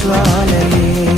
ஜுவாலையே.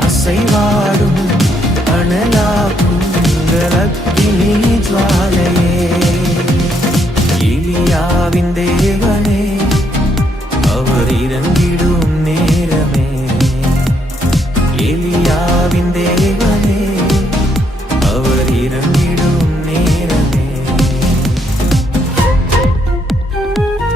அசைவாடும் அனலாக்கும் எங்கள் ஜுவாலையே. தேவனே அவர் இறங்கிடும்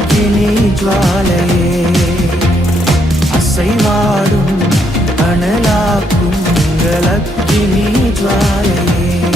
அக்கினி ஜுவாலையே. அசைவாடும் அனலாக்கும் எங்கள் அக்கினி ஜுவாலையே.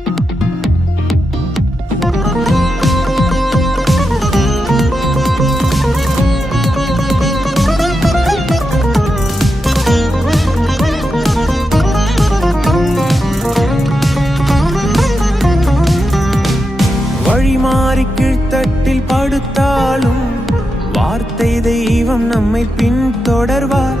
தெய்வம் நம்மை பின்தொடர்வார்.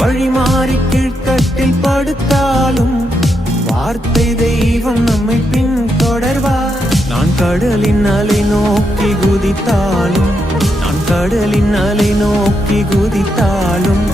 வழிமாறி கீழ்த்தட்டில் படுத்தாலும் வார்த்தை தெய்வம் நம்மை பின்தொடர்வார். நான் கடலின் அலை நோக்கி குதித்தாலும் நான் கடலின் அலை நோக்கி குதித்தாலும்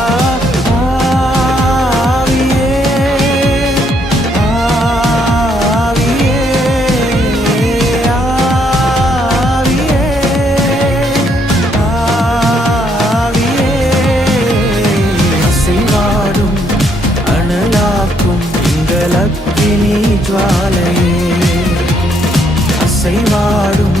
அசைவாடும்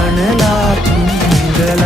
அனலாக்கும் எங்கள்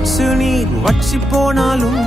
வற்று நீர் வற்றி போனாலும்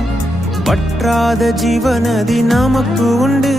வற்றாத ஜீவனதி நமக்கு உண்டு.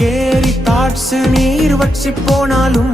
கேரி தாட்சு நீர் வற்றி போனாலும்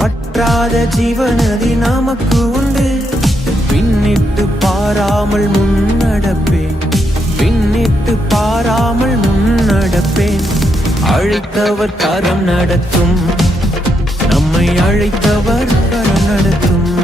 வற்றாத ஜீவனதி நமக்கு உண்டு. பின்னிட்டு பாராமல் முன்னடப்பேன் பின்னிட்டு பாராமல் முன்னடப்பேன் அழைத்தவர் தரம் நடத்தும். நம்மை அழைத்தவர் தரம் நடத்தும்.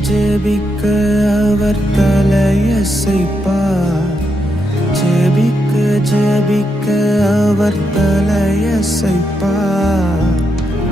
ஜெபிக்க அவர் தலையசைப்பார் ஜெபிக்க ஜெபிக்க அவர் தலையசைப்பார்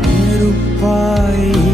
நெருப்பாய்